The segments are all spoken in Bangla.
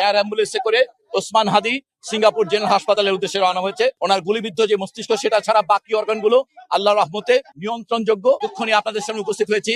এয়ার অ্যাম্বুলেন্সে করে ওসমান হাদি সিঙ্গাপুর জেনারেল হাসপাতালের উদ্দেশ্যে রওনা হয়েছে। ওনার গুলিবিদ্ধ যে মস্তিষ্ক, সেটা ছাড়া বাকি অর্গানগুলো আল্লাহ রহমতে নিয়ন্ত্রণযোগ্য। দুঃখনী আপনাদের সামনে উপস্থিত হয়েছি।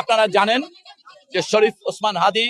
আপনারা জানেন যে শরীফ ওসমান হাদি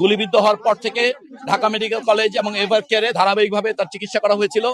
গুলিবিদ্ধ হওয়ার পর থেকে ঢাকা মেডিকেল কলেজ এবং এভার কেয়ারে ধারাবাহিকভাবে তার চিকিৎসা করা হয়েছিল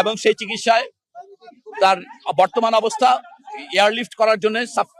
এবং সেই চিকিৎসায় তার বর্তমান অবস্থা এয়ারলিফট করার জন্য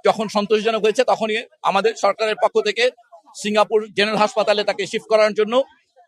যখন সন্তোষজনক হয়েছে, তখনই আমাদের সরকারের পক্ষ থেকে সিঙ্গাপুর জেনারেল হাসপাতালে তাকে শিফট করার জন্য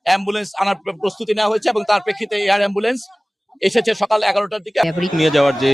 অ্যাম্বুলেন্স আনার প্রস্তুতি নেওয়া হয়েছে এবং তার প্রেক্ষিতে এয়ার অ্যাম্বুলেন্স এসেছে সকাল এগারোটার দিকে। নিয়ে যাওয়ার যে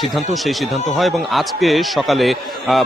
সিদ্ধান্ত, সেই সিদ্ধান্ত হয় এবং আজকে সকালে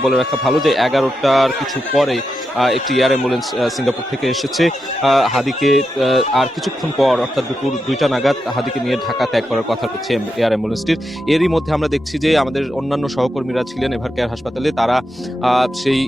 বলে রাখা ভালো যে এগারোটার কিছু পরে একটি এয়ার অ্যাম্বুলেন্স সিঙ্গাপুর থেকে এসেছে। হাদিকে আর কিছুক্ষণ পর, অর্থাৎ দুপুর দুইটা নাগাদ, হাদিকে নিয়ে ঢাকা ত্যাগ করার কথা হচ্ছে এয়ার অ্যাম্বুলেন্সটির। এরই মধ্যে আমরা দেখছি যে, আমাদের অন্যান্য সহকর্মীরা ছিলেন এভার কেয়ার হাসপাতালে। তারা সেই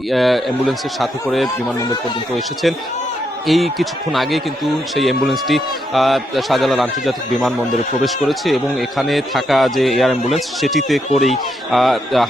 অ্যাম্বুলেন্সের সাথে করে বিমানবন্দর পর্যন্ত এসেছেন। এই কিছুক্ষণ আগেই কিন্তু সেই অ্যাম্বুলেন্সটি শাহজালাল আন্তর্জাতিক বিমানবন্দরে প্রবেশ করেছে এবং এখানে থাকা যে এয়ার অ্যাম্বুলেন্স সেটিতে করেই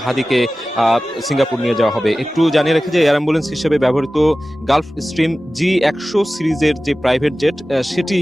হাদিকে সিঙ্গাপুর নিয়ে যাওয়া হবে। একটু জানিয়ে রাখি যে এয়ার অ্যাম্বুলেন্স হিসেবে ব্যবহৃত গালফ স্ট্রিম জি একশো সিরিজের যে প্রাইভেট জেট সেটি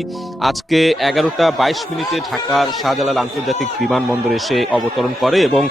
আজকে এগারোটা বাইশ মিনিটে ঢাকার শাহজালাল আন্তর্জাতিক বিমানবন্দরে এসে অবতরণ করে এবং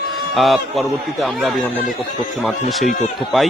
পরবর্তীতে আমরা বিমানবন্দর কর্তৃপক্ষের মাধ্যমে সেই তথ্য পাই।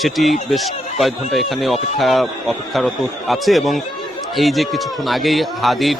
সেটি বেশ কয়েক ঘণ্টা এখানে অপেক্ষা, অপেক্ষারত আছে এবং এই যে কিছুক্ষণ আগেই হাদির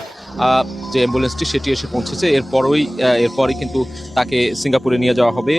যে অ্যাম্বুলেন্সটি সেটি এসে পৌঁছেছে, এরপরই এরপরই কিন্তু তাকে সিঙ্গাপুরে নিয়ে যাওয়া হবে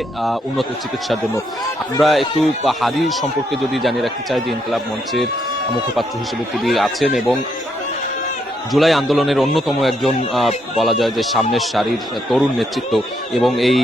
উন্নত চিকিৎসার জন্য। আমরা একটু হাদির সম্পর্কে যদি জানিয়ে রাখতে চাই যে ইনকলাব মঞ্চের মুখপাত্র হিসেবে তিনি আছেন এবং জুলাই আন্দোলনের অন্যতম একজন বলা যায় যে সামনের সারির তরুণ নেতৃত্ব এবং এই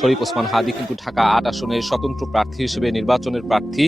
শরীফ ওসমান হাদি কিন্তু ঢাকা আট আসনের স্বতন্ত্র প্রার্থী হিসেবে নির্বাচনের প্রার্থী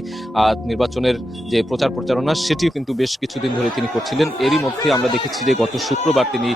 নির্বাচনের যে প্রচার প্রচারণা সেটিও কিন্তু বেশ কিছুদিন ধরে তিনি করছিলেন। এরই মধ্যে আমরা দেখেছি যে গত শুক্রবার তিনি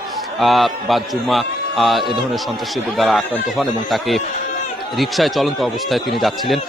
বা জুম্মা এ ধরনের সন্ত্রাসীদের দ্বারা আক্রান্ত হন এবং তাকে রিকশায় চলন্ত অবস্থায় তিনি যাচ্ছিলেন।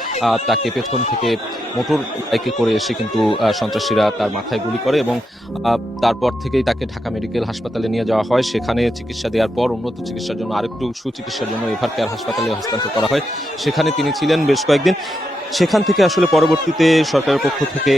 তাকে পেছন থেকে মোটর বাইকে করে এসে কিন্তু সন্ত্রাসীরা তার মাথায় গুলি করে এবং তারপর থেকেই তাকে ঢাকা মেডিকেল হাসপাতালে নিয়ে যাওয়া হয়। সেখানে চিকিৎসা দেওয়ার পর উন্নত চিকিৎসার জন্য আরেকটু সুচিকিৎসার জন্য এভার কেয়ার হাসপাতালে হস্তান্তর করা হয়। সেখানে তিনি ছিলেন বেশ কয়েকদিন। সেখান থেকে আসলে পরবর্তীতে সরকারের পক্ষ থেকে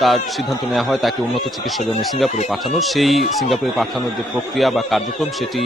তার সিদ্ধান্ত নেওয়া হয় তাকে উন্নত চিকিৎসার জন্য সিঙ্গাপুরে পাঠানোর। সেই সিঙ্গাপুরে পাঠানোর যে প্রক্রিয়া বা কার্যক্রম সেটি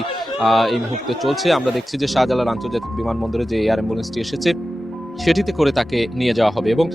এই মুহূর্তে চলছে। আমরা দেখছি যে শাহজালাল আন্তর্জাতিক বিমানবন্দরে যে এয়ার অ্যাম্বুলেন্সটি এসেছে, সেটিতে করে তাকে নিয়ে যাওয়া হবে এবং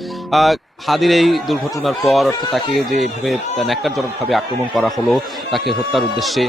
হাদির এই দুর্ঘটনার পর অর্থাৎ তাকে যে এভাবে ন্যাক্কারজনকভাবে আক্রমণ করা হলো, তাকে হত্যার উদ্দেশ্যে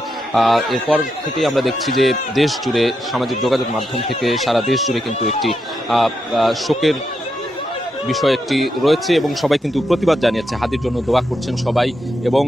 এরপর থেকেই আমরা দেখছি যে দেশ জুড়ে সামাজিক যোগাযোগ মাধ্যম থেকে সারা দেশ জুড়ে কিন্তু একটি শোকের বিষয় একটি রয়েছে এবং সবাই কিন্তু প্রতিবাদ জানিয়েছে। হাদির জন্য দোয়া করছেন সবাই এবং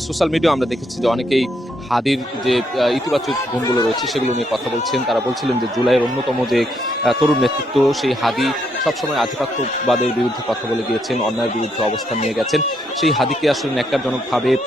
সোশ্যাল মিডিয়া আমরা দেখেছি যে অনেকেই হাদির যে ইতিবাচক গুণগুলো রয়েছে সেগুলো নিয়ে কথা বলছেন। তারা বলছিলেন যে জুলাইয়ের অন্যতম যে তরুণ নেতৃত্ব সেই হাদি সবসময় আধিপত্যবাদের বিরুদ্ধে কথা বলে গিয়েছেন অন্যায়ের বিরুদ্ধে অবস্থান নিয়ে গেছেন। সেই হাদিকে আসলে ন্যাক্কারজনকভাবে আহ,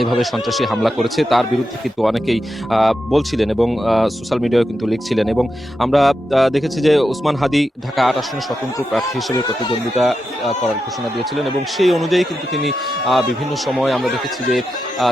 এইভাবে সন্ত্রাসী হামলা করেছে, তার বিরুদ্ধে কিন্তু অনেকেই বলছিলেন এবং সোশ্যাল মিডিয়ায় কিন্তু লিখছিলেন এবং আমরা দেখেছি যে ওসমান হাদি ঢাকা আট আসনে স্বতন্ত্র প্রার্থী হিসেবে প্রতিদ্বন্দ্বিতা করার ঘোষণা দিয়েছিলেন এবং সেই অনুযায়ী কিন্তু তিনি বিভিন্ন সময় আমরা দেখেছি যে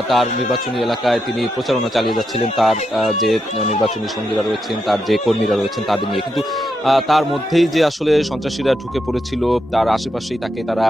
তার নির্বাচনী এলাকায় তিনি প্রচারণা চালিয়ে যাচ্ছিলেন, তার যে নির্বাচনী সঙ্গীরা রয়েছেন, তার যে কর্মীরা রয়েছেন তাদের নিয়ে। কিন্তু তার মধ্যেই যে আসলে সন্ত্রাসীরা ঢুকে পড়েছিল, তার আশেপাশেই তাকে তারা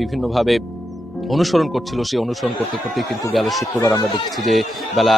বিভিন্নভাবে অনুসরণ করছিল, সে অনুসরণ করতে করতে কিন্তু গেল শুক্রবার আমরা দেখেছি যে বেলা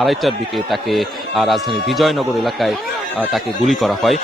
আড়াইটার দিকে তাকে রাজধানীর বিজয়নগর এলাকায় তাকে গুলি করা হয়।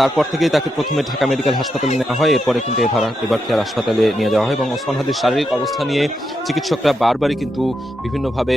তারপর থেকেই তাকে প্রথমে ঢাকা মেডিকেল হাসপাতালে নেওয়া হয়, এরপরে কিন্তু এবার এবার কেয়ার হাসপাতালে নিয়ে যাওয়া হয় এবং ওসমান হাদির শারীরিক অবস্থা নিয়ে চিকিৎসকরা বারবারই কিন্তু বিভিন্নভাবে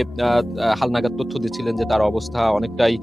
হালনাগাদ তথ্য দিচ্ছিলেন যে তার অবস্থা অনেকটাই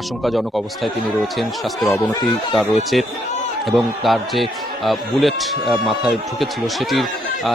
আশঙ্কাজনক অবস্থায় তিনি রয়েছেন, স্বাস্থ্যের অবনতি তার রয়েছে। এবং তার যে বুলেট মাথায় ঢুকেছিল সেটির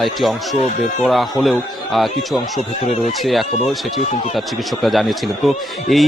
একটি অংশ বের করা হলেও কিছু অংশ ভেতরে রয়েছে এখনও সেটিও কিন্তু তার চিকিৎসকরা জানিয়েছিলেন। তো এই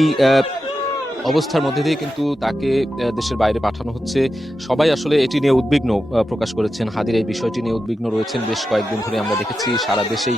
অবস্থার মধ্যে দিয়ে কিন্তু তাকে দেশের বাইরে পাঠানো হচ্ছে। সবাই আসলে এটি নিয়ে উদ্বিগ্ন প্রকাশ করেছেন। হাদির এই বিষয়টি নিয়ে উদ্বিগ্ন রয়েছেন বেশ কয়েকদিন ধরে আমরা দেখেছি। সারা দেশেই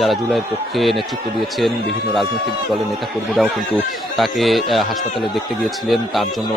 যারা জুলাইয়ের পক্ষে নেতৃত্ব দিয়েছেন, বিভিন্ন রাজনৈতিক দলের নেতাকর্মীরাও কিন্তু তাকে হাসপাতালে দেখতে গিয়েছিলেন। তার জন্য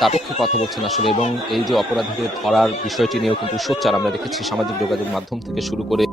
তার পক্ষে কথা বলছেন আসলে এবং এই যে অপরাধীদের ধরার বিষয়টি নিয়েও কিন্তু সোচ্চার আমরা দেখেছি। সামাজিক যোগাযোগ মাধ্যম থেকে শুরু করে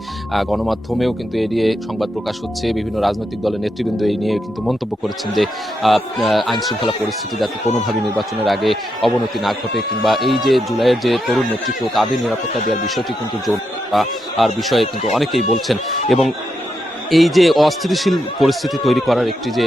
গণমাধ্যমেও কিন্তু এই নিয়ে সংবাদ প্রকাশ হচ্ছে। বিভিন্ন রাজনৈতিক দলের নেতৃবৃন্দ এই নিয়ে কিন্তু মন্তব্য করেছেন যে আইন পরিস্থিতি যাতে কোনোভাবে নির্বাচনের আগে অবনতি না ঘটে কিংবা এই যে জুলাইয়ের যে তরুণ নেতৃত্ব, তাদের নিরাপত্তা দেওয়ার বিষয়টি কিন্তু জোর আর বিষয়ে কিন্তু অনেকেই বলছেন। এবং এই যে অস্থিতিশীল পরিস্থিতি তৈরি করার একটি যে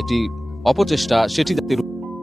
একটি অপচেষ্টা, সেটি যাতে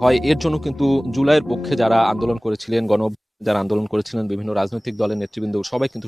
হয়, এর জন্য কিন্তু জুলাইয়ের পক্ষে যারা আন্দোলন করেছিলেন, গণ যারা আন্দোলন করেছিলেন, বিভিন্ন রাজনৈতিক দলের নেতৃবৃন্দ, সবাই কিন্তু